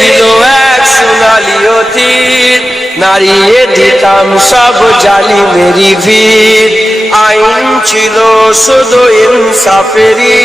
ছিল এক সোনালি অতীত। নারিয়ে দিতাম সব জালি মেরি ভিড় আইন ছিল শুধু ইনসাফেরি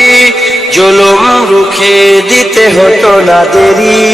জুলুম রুখে দিতে হতো না দেরি।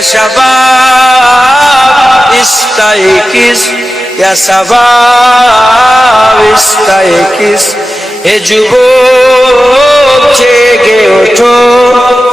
ইয়া শাবাব ইস্তাইকিস ইয়া শাবাব ইস্তাইকিস হে যুবক জেগে ওঠো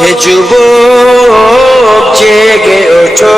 হে যুবক জেগে ওঠো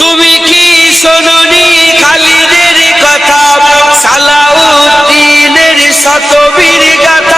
তুমি কি শোনি খালিদের কথা সালাউদ্দিনের শতবীর গাথা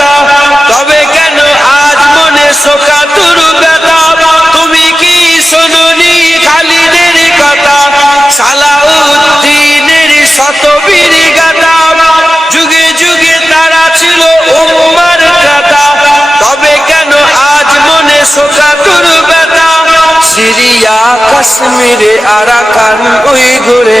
সিরিয়া কাশ্মীরে আরাকান ওই ঘুরে।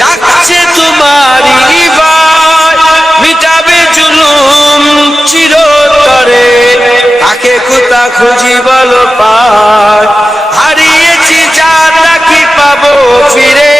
ডাকছে তোমারই ভাই মিটাবে জুলুম চিরতরে। তাকে কোথা খুঁজি বলো পার হারিয়েছি যা তাকে পাবো ফিরে।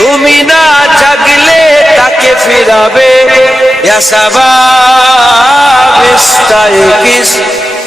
তুমি না জাগলে তাকে ফিরাবে। ইয়া শাবাব ইস্তাইকিস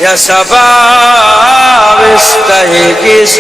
ইয়া শাবাব ইস্তাইকিস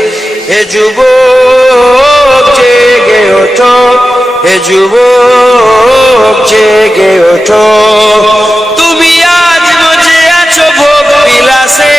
হে যুবক, জেগে ওঠো। হে যুবক, জেগে ওঠো। তুমি আজ মজে আছো ভোগ বিলাসে,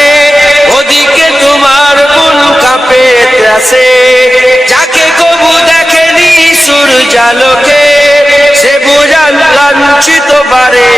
ওদিকে তোমার মন কাঁপে ত্রাসে। যাকে কবু দেখেনি সূর্যালোকে, সে বোঝান লাঞ্ছিত বারে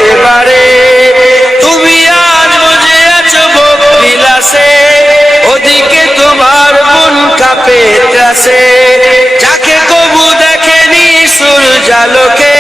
সূর্যালোকে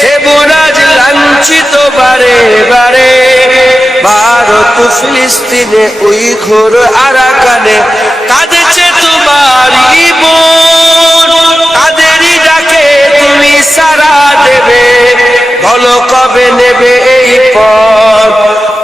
সে বোরাজ লাঞ্ছিত বারে বারে। ভারত ফিলিস্তিনে ওই ঘোর আরাকানে কাঁদেছে তোমার তাদেরই ডাকে তুমি সারা দেবে। বলো কবে নেবে এই পথ?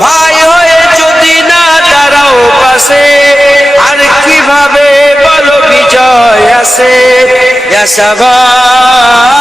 ভাই হয়ে যদি না দাঁড়াও পাশে, আর কীভাবে বলো বিজয় আসে? শাবাব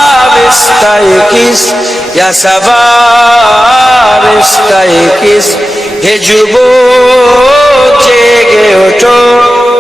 ইস্তাইকিস ইয়া শাবাব ইস্তাইকিস হে যুবক, জেগে ওঠো,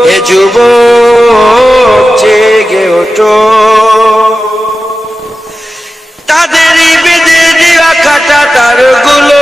হে যুবক, জেগে ওঠো। তাদেরই বেঁধে দেওয়া কাটা তারগুলো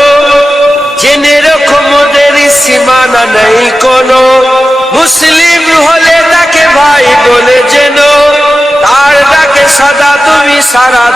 জেনে সীমানা নেই কোনো। মুসলিম হলে তাকে ভাই বলে যেন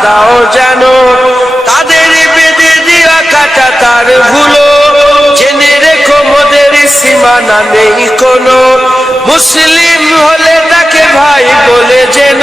দাও যেন তাদের বেঁধে দেওয়া কাটা তার ভুলো জেনে রেখো মোদের সীমানা নেই কোনো। মুসলিম হলে তাকে ভাই বলে যেন।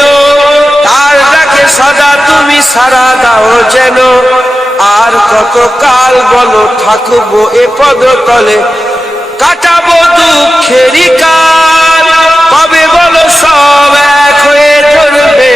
তার ডাকে সদা তুমি সারা দাও যেন। আর কত কাল বলো থাকব এ পদতলে। কাটাবো দুঃখেরই কাল। কবে বলো সব এক হয়ে ধরবে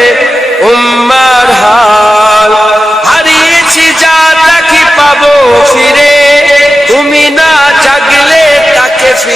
উম্মার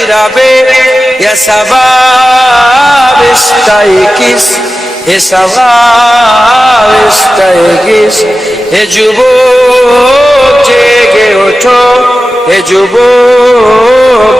ফিরাবে ইস্তাইকিস হে ইস্তাইকিস হে যুব জেগে ওঠো হে যুব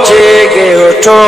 জেগে ওঠো।